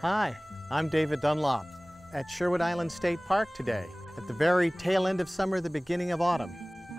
Hi, I'm David Dunlop at Sherwood Island State Park today, at the very tail end of summer, the beginning of autumn.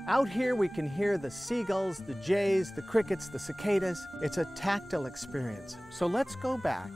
Out here we can hear the seagulls, the jays, the crickets, the cicadas. It's a tactile experience. So let's go back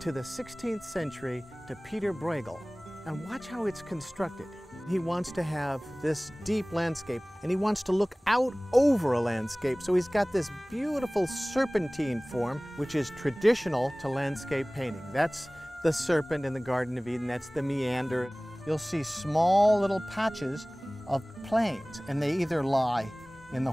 to the 16th century to Peter Bruegel and watch how it's constructed. He wants to have this deep landscape and he wants to look out over a landscape. So he's got this beautiful serpentine form, which is traditional to landscape painting. That's the serpent in the Garden of Eden, that's the meander. You'll see small little patches of planes and they either lie in the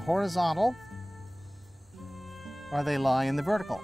horizontal or they lie in the vertical.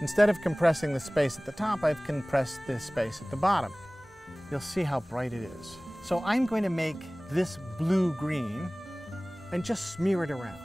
Instead of compressing the space at the top, I've compressed this space at the bottom. You'll see how bright it is. So I'm going to make this blue-green and just smear it around.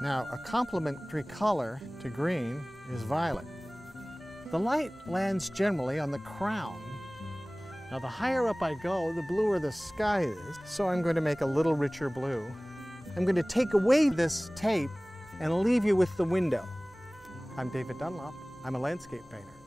Now, a complementary color to green is violet. The light lands generally on the crown. Now, the higher up I go, the bluer the sky is, so I'm going to make a little richer blue. I'm going to take away this tape and leave you with the window. I'm David Dunlop. I'm a landscape painter.